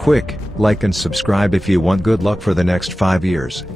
Quick, like and subscribe if you want good luck for the next 5 years.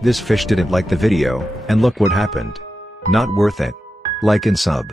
This fish didn't like the video, and look what happened. Not worth it. Like and sub.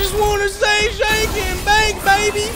Just want to say shake and bake, baby.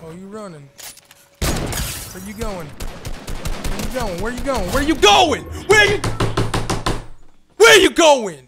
Oh, you running? Where you going? Where you going? Where you going? Where you going? Where you? Where you going?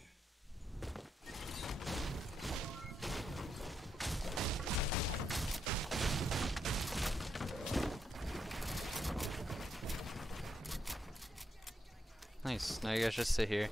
Nice. Now you guys just sit here.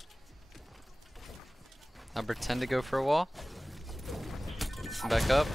I'll pretend to go for a wall. Back up.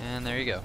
And there you go.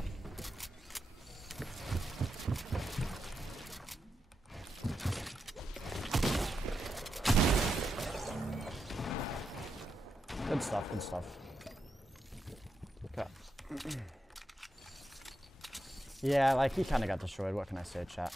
Yeah, like he kind of got destroyed. What can I say, chat?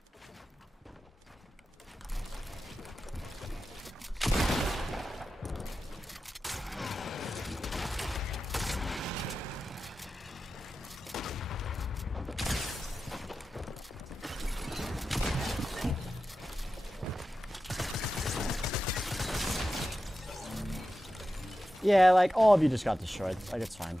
Yeah, like all of you just got destroyed. Like it's fine.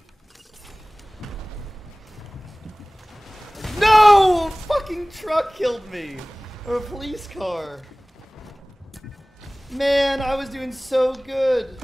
No! Fucking truck killed me. Or a police car. Man, I was doing so good.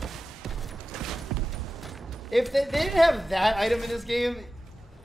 If they, they didn't have that item in this game,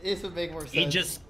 this would make more sense. He just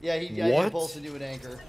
Yeah, he I What? impulse to do an anchor.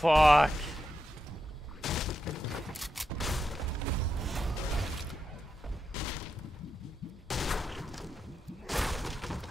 fuck.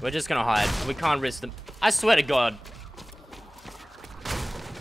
We're just gonna hide. We can't risk them. I swear to God.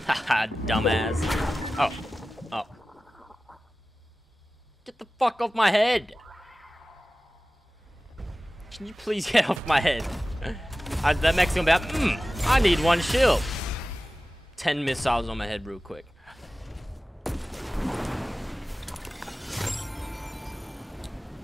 Haha, dumbass. Oh. Oh. Get the fuck off my head. Can you please get off my head? Uh, that makes me about, hmm, I need one shield. 10 missiles on my head real quick.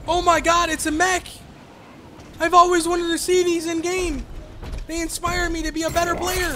Oh my god, it's a mech! I've always wanted to see these in game. They inspire me to be a better player.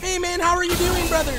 Hey man, how are you doing, brother?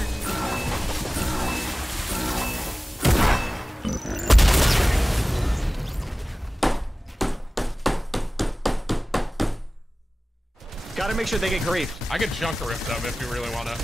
Gotta make sure they get griefed. I could junk rift them if you really wanna.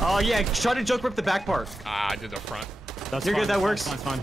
Oh yeah, try to junk rift the back part. Ah, I did the front. That's You're good, that works. That's fine.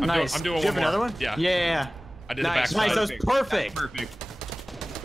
I'm nice. Doing, I'm doing Do you one have another more. one? Yeah. Yeah, yeah, yeah. I did nice, the back nice. That was side. perfect. Perfect.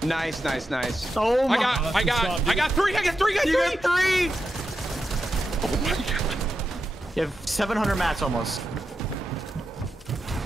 Nice, nice, nice. Oh my. I got, I got, I got three. I got three. I got You three. got three. Oh my god. You have 700 mats almost.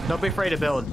Don't be afraid to build.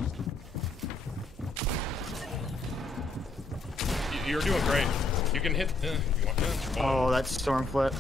You- You're doing great. You can hit. Uh, you want that? Oh, that's storm flip.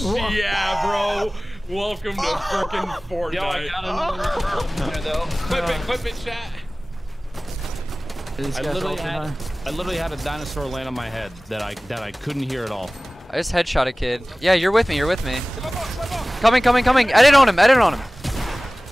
Yeah, bro. Welcome to oh. freaking Fortnite. Yo, I got another there, though. Clip it, clip it, chat. I literally had I literally had a dinosaur land on my head that I that I couldn't hear at all. I just headshot a kid. Yeah, you're with me. You're with me. Coming, coming, coming. Edit on him. Edit on him.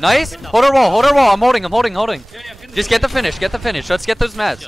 Nice. Hold our wall. Hold our wall. I'm holding. I'm holding. Holding. Just get the finish. Get the finish. Let's get those mats.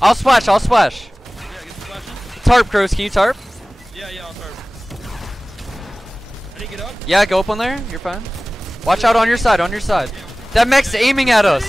I'll splash. I'll splash. Tarp, Crows. Can you tarp? Yeah, yeah, I'll start. Pick it up. Yeah, go up on there. You're fine. Watch out on your side, on your side. That mech's aiming at us. Oh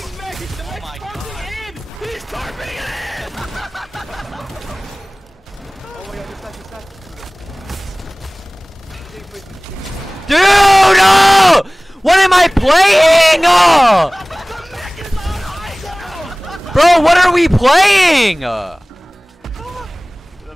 Dude, no! What am I playing? Bro, what are we playing? The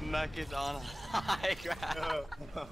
mech is on high ground.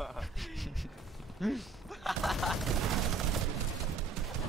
Dude,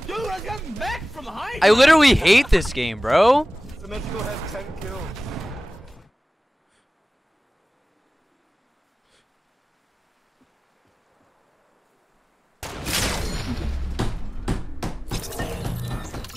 I got back from high. I literally hate this game, bro. Symmetrical has 10 kills.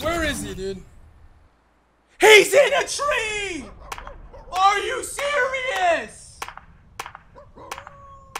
Where is he, dude? He's in a tree! Are you serious?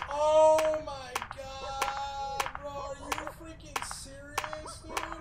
Oh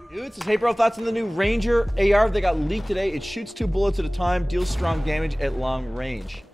serious, dude? Dude, says, hey bro, thoughts on the new Ranger AR that got leaked today? It shoots two bullets at a time, deals strong damage at long range.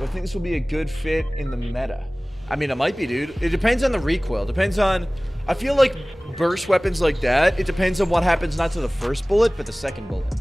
I think this will be a good fit in the meta? I mean, it might be, dude. It depends on the recoil. Depends on. I feel like burst weapons like that. It depends on what happens not to the first bullet, but the second bullet.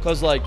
Cause like,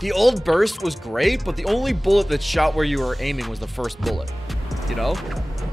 the old burst was great, but the only bullet that shot where you were aiming was the first bullet. You know?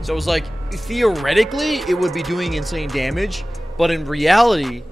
So it was like, theoretically, it would be doing insane damage, but in reality,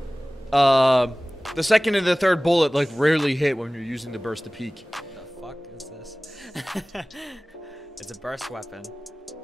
uh, the second and the third bullet like rarely hit when you're using the burst to peek. The fuck is this? it's a burst weapon.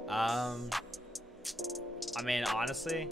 Um, I mean, honestly,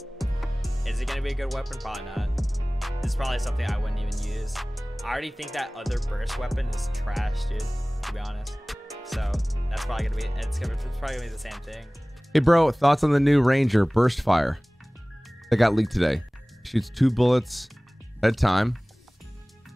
is it gonna be a good weapon? Probably not. It's probably something I wouldn't even use. I already think that other burst weapon is trash, dude. To be honest. So that's probably gonna be. It's gonna. It's probably gonna be the same thing. Hey, bro, thoughts on the new Ranger Burst Fire that got leaked today? Shoots two bullets at a time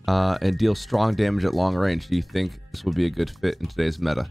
uh, and deals strong damage at long range. Do you think this would be a good fit in today's meta?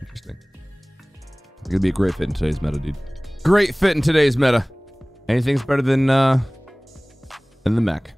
Interesting. It's gonna be a great fit in today's meta, dude. Great fit in today's meta. Anything's better than uh than the mech.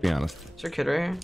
Be honest. Is your kid right here?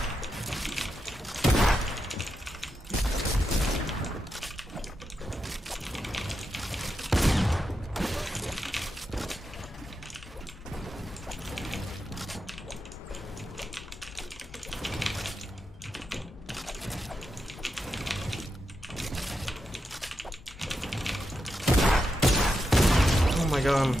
Oh my god. The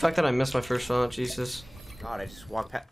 fact that I missed my first shot, Jesus. God, I just walked past.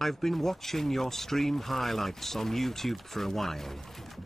I've been watching your stream highlights on YouTube for a while.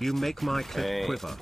You make my clip Hey. quiver.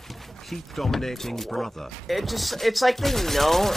Keep dominating, brother. It just, it's like they know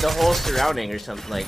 the whole surrounding or something. Like,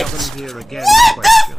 Doesn't again the question.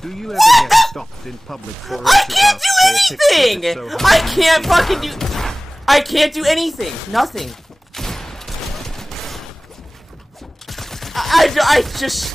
Do you ever get stopped in public for I can't do anything! So, I how do you can't fucking do. I can't do anything. Nothing. I, I, I just.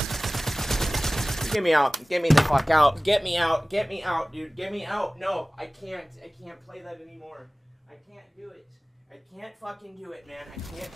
Get me out. Get me the fuck out. Get me out. Get me out, dude. Get me out. No, I can't. I can't play that anymore. I can't do it. I can't fucking do it, man. I can't.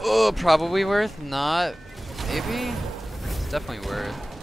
Oh, probably worth. Not. Maybe. It's definitely worth.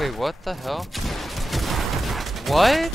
Wait, what the hell? What?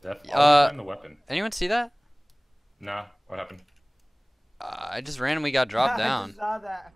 Def, Uh, I'll find the weapon. Anyone see that? Nah, what happened? Uh, I just randomly got dropped down. saw that.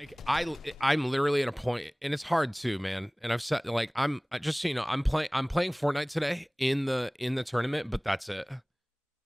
Like I, I'm literally at a point, and it's hard too, man. And I've said like I'm just so you know, I'm playing I'm playing Fortnite today in the in the tournament, but that's it.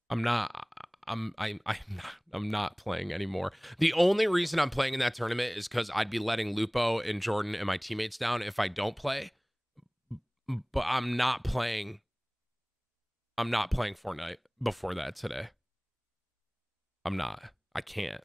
I'm not. I'm I, I'm not, I'm not playing anymore. The only reason I'm playing in that tournament is because I'd be letting Lupo and Jordan and my teammates down if I don't play. But I'm not playing. I'm not playing Fortnite before that today. I'm not. I can't.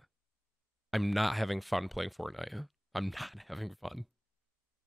I'm not having fun playing Fortnite. I'm not having fun.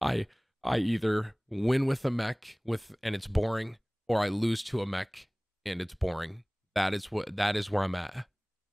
I I either win with a mech with and it's boring, or I lose to a mech and it's boring. That is what that is where I'm at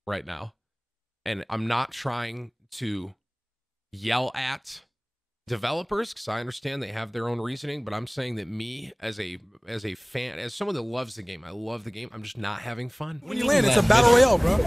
right now. And I'm not trying to yell at developers because I understand they have their own reasoning, but I'm saying that me as a as a fan, as someone that loves the game, I love the game. I'm just not having fun. When you land, it's a battle royale, bro.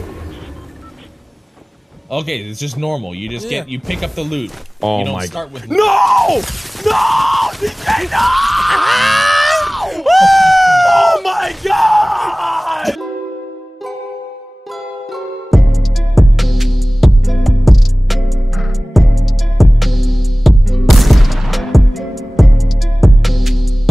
Okay, it's just normal. You just get you pick up the loot. Oh you don't my start with No! No! DJ, no!